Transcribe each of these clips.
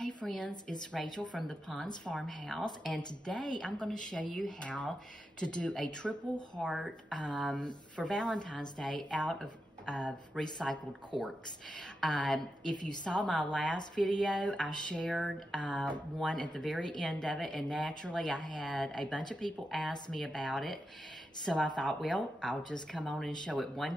Hey friends, it's Rachel from the Ponds Farmhouse and today I'm going to show you how to do a triple heart um, for Valentine's Day out of of recycled corks. Um, if you saw my last video, I shared uh, one at the very end of it and naturally I had a bunch of people ask me about it. So I thought, well, I'll just come on and show it one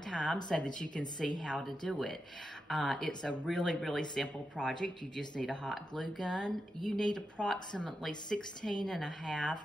time so that you can see how to do it. Uh, it's a really, really simple project. You just need a hot glue gun. You need approximately 16 and a half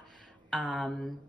um,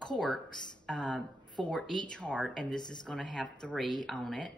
corks uh, for each heart, and this is gonna have three on it.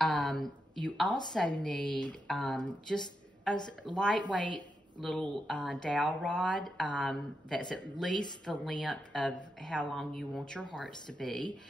Um, you also need um, just a lightweight little uh, dowel rod um, that's at least the length of how long you want your hearts to be.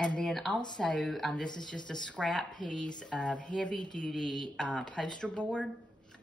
And then also, um, this is just a scrap piece of heavy duty uh, poster board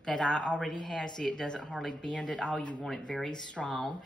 that I already have. See, it doesn't hardly bend at all. You want it very strong.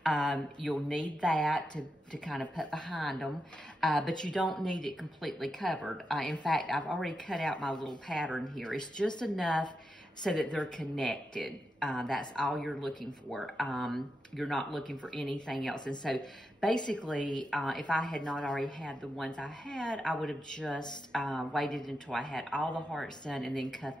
Um, you'll need that to, to kind of put behind them, uh, but you don't need it completely covered. Uh, in fact, I've already cut out my little pattern here. It's just enough so that they're connected. Uh, that's all you're looking for. Um, you're not looking for anything else. And so basically, uh, if I had not already had the ones I had, I would have just uh, waited until I had all the hearts done and then cut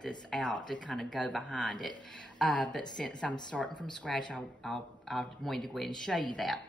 this out to kind of go behind it. Uh, but since I'm starting from scratch, I'll, I'll, I'm going to go ahead and show you that.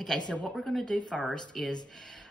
Okay, so what we're gonna do first is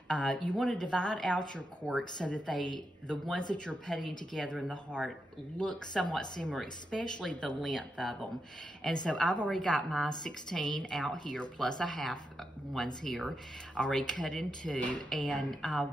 uh, you want to divide out your corks so that they, the ones that you're putting together in the heart look somewhat similar, especially the length of them. And so I've already got my 16 out here, plus a half ones here, already cut in two. And uh,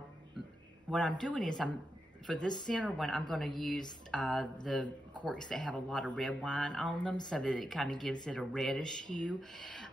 what I'm doing is I'm, for this center one, I'm gonna use uh, the corks that have a lot of red wine on them so that it kind of gives it a reddish hue.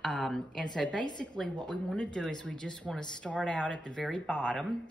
Um, and so basically what we want to do is we just want to start out at the very bottom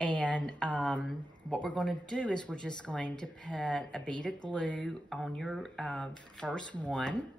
and um, what we're going to do is we're just going to put a bead of glue on your uh, first one.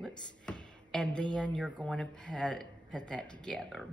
Whoops. And then you're going to put, put that together.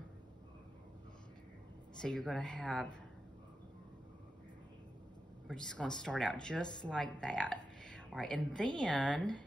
So you're going to have, we're just going to start out just like that. All right, and then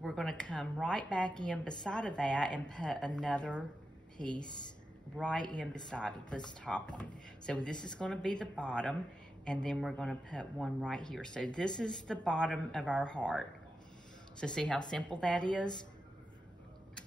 we're gonna come right back in beside of that and put another piece right in beside of this top one. So this is gonna be the bottom, and then we're gonna put one right here. So this is the bottom of our heart. So see how simple that is?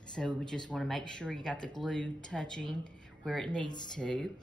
So we just wanna make sure you got the glue touching where it needs to.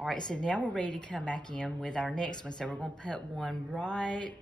All right, so now we're ready to come back in with our next one. So we're gonna put one right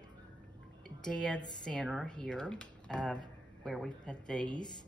dead center here of where we put these.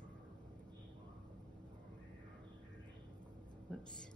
Whoops.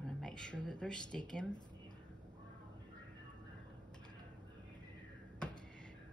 I want to make sure that they're sticking.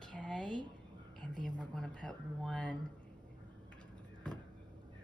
Okay. And then we're going to put one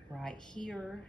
right here.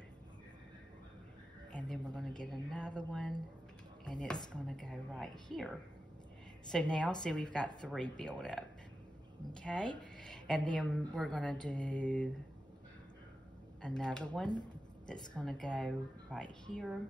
And then we're going to get another one. And it's going to go right here. So now, see, we've got three built up okay? And then we're gonna do another one that's gonna go right here.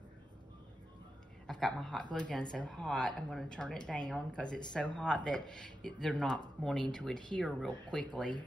I've got my hot glue gun so hot, I'm gonna turn it down because it's so hot that it, they're not wanting to adhere real quickly.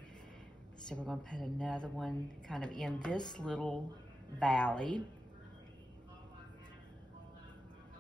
So we're gonna put another one kind of in this little valley.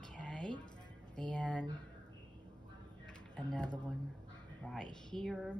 Okay, then another one right here.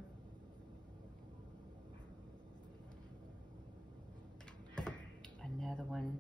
Another one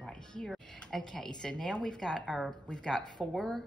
right here. Okay, so now we've got our, we've got four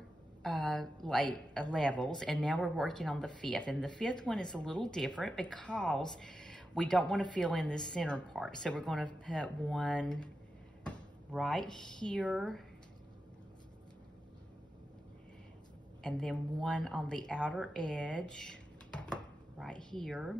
uh, uh, levels, and now we're working on the fifth. And the fifth one is a little different because we don't want to fill in this center part. So we're going to put one right here and then one on the outer edge right here.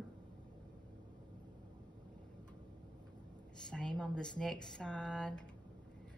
Same on this next side.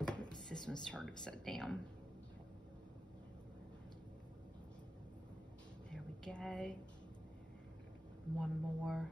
Oops, this one's turned upside down. There we go. One more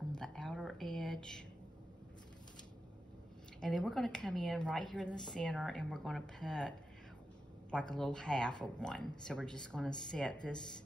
on the outer edge. And then we're gonna come in right here in the center and we're gonna put like a little half of one. So we're just gonna set this,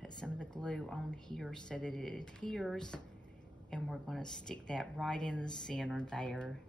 put some of the glue on here so that it adheres. And we're gonna stick that right in the center there.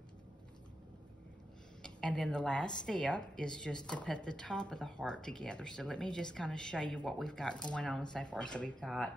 And then the last step is just to put the top of the heart together. So let me just kind of show you what we've got going on so far. So we've got,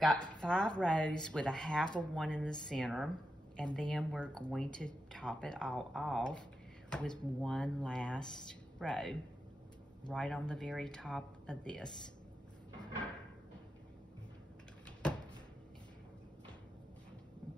got five rows with a half of one in the center. And then we're going to top it all off with one last row right on the very top of this.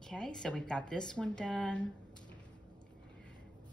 Okay, so we've got this one done.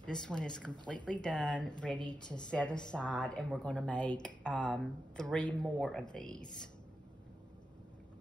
This one is completely done, ready to set aside, and we're gonna make um, three more of these.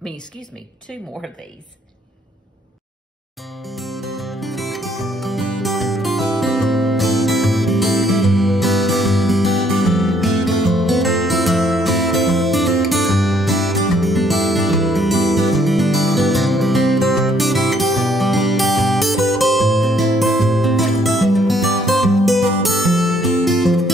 I mean, excuse me, two more of these.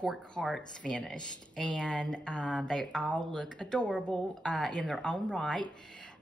Cork hearts finished and um, they all look adorable uh, in their own right.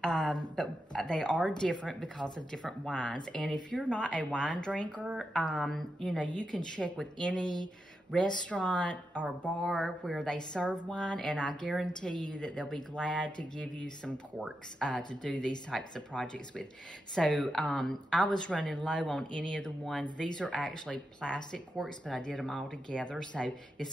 Um, but they are different because of different wines. And if you're not a wine drinker, um, you know, you can check with any restaurant or bar where they serve wine, and I guarantee you that they'll be glad to give you some corks uh, to do these types of projects with. So um, I was running low on any of the ones. These are actually plastic corks, but I did them all together, so it's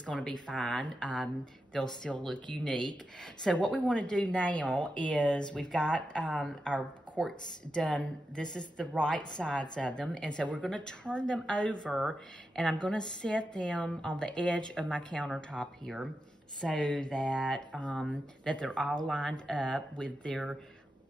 gonna be fine. Um, they'll still look unique. So what we wanna do now is we've got um, our corks done. This is the right sides of them. And so we're gonna turn them over and I'm gonna set them on the edge of my countertop here so that, um, that they're all lined up with their,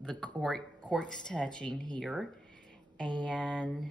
the cork, corks touching here and,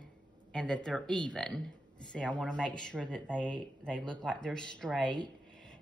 and that they're even. See, I wanna make sure that they, they look like they're straight.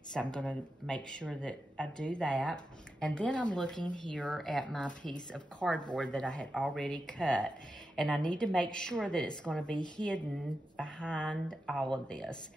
So I'm gonna make sure that I do that. And then I'm looking here at my piece of cardboard that I had already cut. And I need to make sure that it's gonna be hidden behind all of this.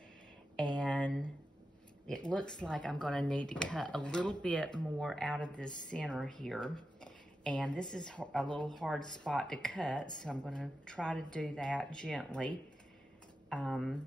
And it looks like I'm gonna need to cut a little bit more out of this center here. And this is a little hard spot to cut, so I'm gonna try to do that gently. Um,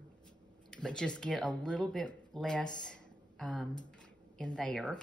but just get a little bit less um, in there.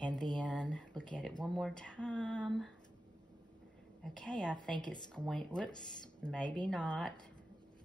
And then look at it one more time. Okay, I think it's going, whoops, maybe not.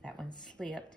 That one slipped.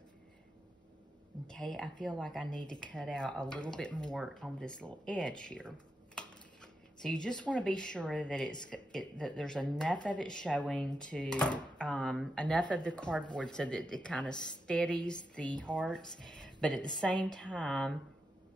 Okay, I feel like I need to cut out a little bit more on this little edge here. So you just want to be sure that it's it, that there's enough of it showing to um, enough of the cardboard so that it kind of steadies the hearts, but at the same time,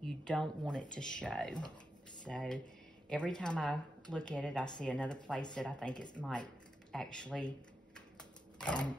you don't want it to show. So every time I look at it, I see another place that I think it might actually um,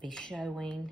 be showing.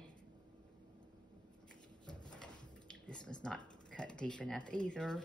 This one's not cut deep enough either.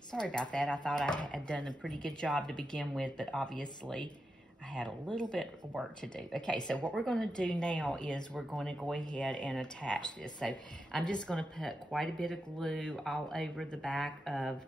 Sorry about that. I thought I had done a pretty good job to begin with, but obviously I had a little bit of work to do. Okay, so what we're gonna do now is we're gonna go ahead and attach this. So I'm just gonna put quite a bit of glue all over the back of,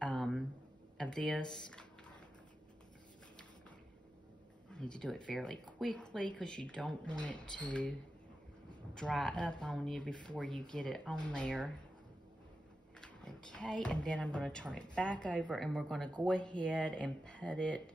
um, of this. Need to do it fairly quickly because you don't want it to dry up on you before you get it on there. Okay, and then I'm gonna turn it back over and we're gonna go ahead and put it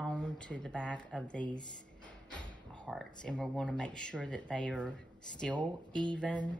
onto the back of these hearts. And we wanna make sure that they are still even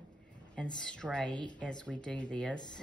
and straight as we do this.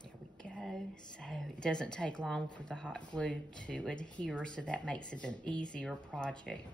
There we go. So it doesn't take long for the hot glue to adhere, so that makes it an easier project.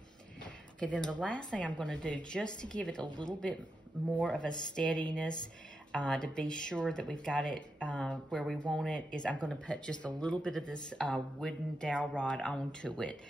Okay, then the last thing I'm gonna do, just to give it a little bit more of a steadiness, uh, to be sure that we've got it uh, where we want it, is I'm gonna put just a little bit of this uh, wooden dowel rod onto it.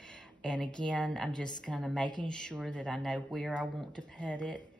And again, I'm just kind of making sure that I know where I want to put it.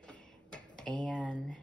And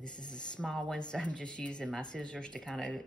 this is a small one, so I'm just using my scissors to kind of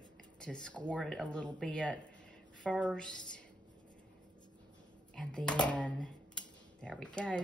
to score it a little bit first. And then, there we go.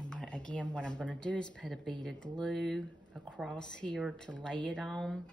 And what, again, what I'm gonna do is put a bead of glue across here to lay it on.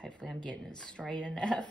Hopefully I'm getting it straight enough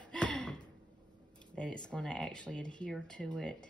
that it's gonna actually adhere to it.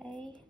Okay,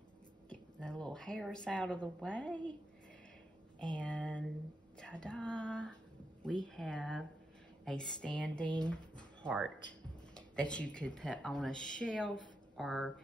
get the little hairs out of the way. And ta-da, we have a standing heart that you could put on a shelf or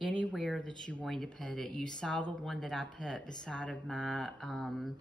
anywhere that you wanted to put it. You saw the one that I put beside of my um,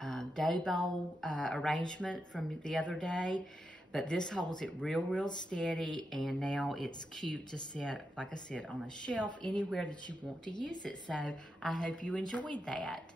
uh, dough bowl uh, arrangement from the other day. But this holds it real, real steady, and now it's cute to set, like I said, on a shelf, anywhere that you want to use it. So I hope you enjoyed that.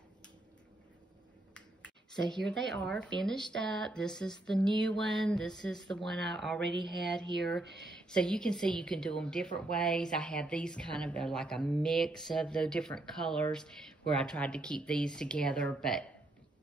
So here they are, finished up. This is the new one. This is the one I already had here. So you can see you can do them different ways. I have these kind of uh, like a mix of the different colors where I tried to keep these together, but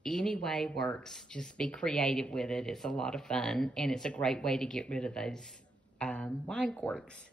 any way works. Just be creative with it. It's a lot of fun, and it's a great way to get rid of those um, wine corks.